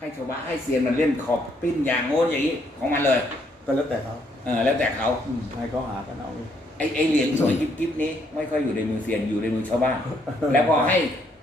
ให้ชาวบ้านให้เซียนมันเล่นขอบปิ้นอย่างโน้นอย่างนี้ของมันเลย ก็แล้วแต่เขาเออแล้วแต่เขาอืมให้เขาหากันเอาไอไอเหรียญสวยกิ๊บกิ๊บนี้ไม่ค่อยอยู่ในมือเซียนอยู่ในมือชาวบ้าน แล้วพอให้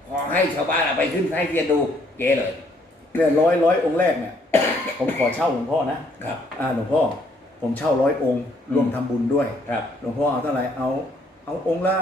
พอให้ชาวบ้านเอาไปขึ้นให้เซียนดูเก๋เลย เนี่ยร้อยร้อยองค์แรกเนี่ย ผมขอเช่าหลวงพ่อนะครับ อ่าหลวงพ่อ ผมเช่าร้อยองค์อืมรวมทำบุญด้วย ครับ หลวงพ่อเอาเท่าไหร่เอา เอาองค์ละ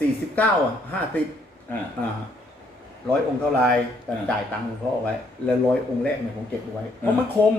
สี่สิบเก้าอะห้าสิบอ่า อ่า ร้อยองค์เท่าไหรแต่อ่าจ่ายตังค์หลวงพ่อเอาไว้ แล้วร้อยองค์แรกเนี่ยผมเก็บเอาไว้เพราะอ่ามัมันคม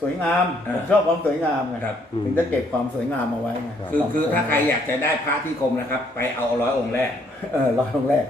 สวยงามอ่าผมชอบความสวยงามไงครับ ถึงจะเก็บความสวยงามเอาไว้ไงคือวมคือสวยถ้าใครงมอยากจะได้พระที่คมนะครับ ไปเอาร้อยองค์แรกเออร้อยองค์แรก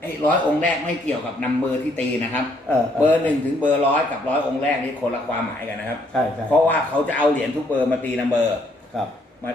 ไอ้ร้อยองค์แรกไม่เกี่ยวกับนำเบอร์ที่ตีนะครับเออเบอร์หนึ่งถึงเบอร์ร้อยกับร้อยองค์แรกนี่คนละความหมายกันนะครับใช่ใช่เพราะว่าเขาจะเอาเหรียญทุกเบอร์มาตีนำเบอร์ครับมา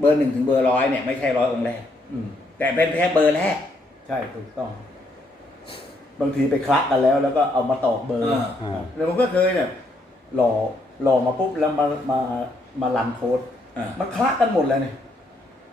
เบอร์หนึ่งถึงเบอร์ร้อยเนี่ยไม่ใช่ร้อยองค์แรกอืมแต่เป็นแค่เบอร์แรก ใช่ถูกต้อง บางทีไปคละกันแล้ว แล้วก็เอามาตอกเบอร์เอออ่า แล้วผมก็เคยเนี่ยหล่อหล่อมาปุ๊บแล้วมามามาลันโค้ดอ่ามันคละกันหมดเลยเนี่ย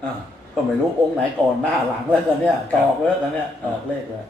อ่า ก็ไม่รู้องค์ไหนก่อนหน้าหลังแล้วกันเนี่ยครัตบอกแล้วกันเนี่ยตอกเลขเลย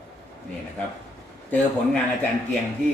นี่นะครับ เจอผลงานอาจารย์เกียงที่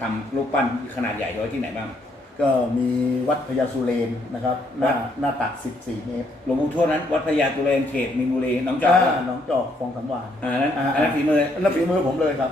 ทำรูปปั้นขนาดใหญ่ไว้ที่ไหนบ้างก็มีวัดพญาสุเรนนะครับ หน้าวัดหน้าตัก 14 เมตรหลวงปู่ทวดนั้น วัดพญาตุเรนเขตมีนบุรีหน้องจอกอ่าหน้องจอกคลองสำวาน อ่านั้นอ่า อันนั้นฝีมือ อันนั้นฝีมือผมเลยครับ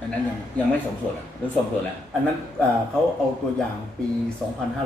อันนั้นยังยังไม่สมส่วนเหรอหรือสมส่วนแล้วอันนั้นอ่าเขาเอาตัวอย่างปี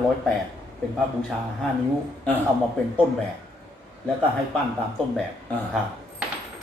2508 เป็นพระบูชา 5 นิ้วอ่าเอามาเป็นต้นแบบ แล้วก็ให้ปั้นตามต้นแบบอ่าครับ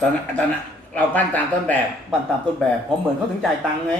ตอนนั้นตอนนั้นเราปั้นตามต้นแบบ ปั้นตามต้นแบบพอเหมือนเขาถึงจ่ายตังค์ไง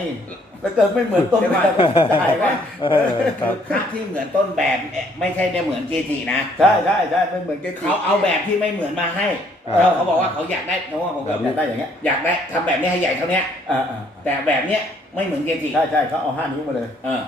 แล้วเกิดไม่เหมือนต้นแบบเดี๋ยวก่อนจ่ายว่า เออครับพระที่เหมือนต้นแบบเนี่ยไม่ใช่ได้เหมือนเกจินะใช่ใช่ใช่ไม่เหมือนเกจิ เขาเอาแบบที่ไม่เหมือนมาให้อ่า แล้วเขาบอกว่าเขาอยากได้เพราะว่าผมแบบอยากได้อย่างเงี้ยอยากได้ทำแบบนี้ให้ใหญ่เท่าเนี้ย อ่าอ่าแต่แบบเนี้ยไม่เหมือนเกจิใช่ใช่เขาเอาห้านิ้วมาเลย เออ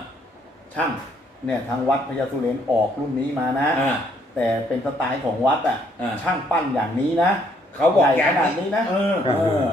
ช่างเนี่ยทางวัดพญาสุเรนออกรุ่นนี้มานะ อ่า แต่เป็นสไตล์ของวัดอะอ่า ช่างปั้นอย่างนี้นะเขาบอกใหญ่อย่างขนาดนี้นะเออเออ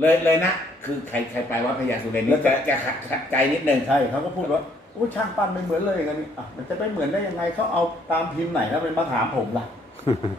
เลยเลยนะ คือใครใครไปวัดพญาสุเรนแล้นี่วจะจะจะขัดขัดใจนิดนึงใช่เขาก็พูดว่าโอ้ช่างปั้นไม่เหมือนเลยอย่างนี้อะมันจะไม่เหมือนได้ยังไงเขาเอาตามพิมพ์ไหนแล้วเป็นมาถามผมล่ะ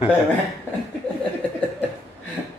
ใช่ไหม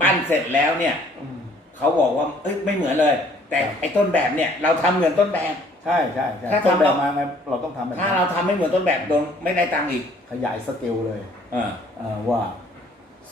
ปั้นเสร็จแล้วเนี่ยอืมเขาบอกว่าเอ้ยไม่เหมือนเลย แต่ครับไอ้ต้นแบบเนี่ย เราทำเหมือนต้นแบบใช่ใช่ใช่ถ้าต้นทำแบเราบมาไงเราต้องทำแบบถ้านั้นเราทำไม่เหมือนต้นแบบโดนไม่ได้ตังค์อีกขยายสเกลเลย เออเอ่อว่า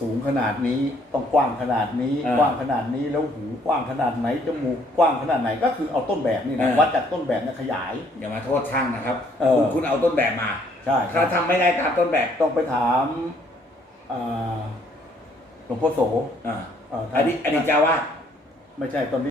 สูงขนาดนี้ต้องกว้างขนาดนี้ อ่ากว้างขนาดนี้แล้วหูกว้างขนาดไหนจมูกกว้างขนาดไหนก็คือเอาต้นแบบนี่นะอ่า วัดจากต้นแบบเนี่ยขยาย อย่ามาโทษช่างนะครับเออ คุณคุณเอาต้นแบบมา ใช่คถ้ารับทำไม่ได้ตามต้นแบบต้องไปถามอ่าหลวงพ่อโสอ่าเอ่ออดีตอดีตเจ้าวาด ไม่ใช่ตอนนี้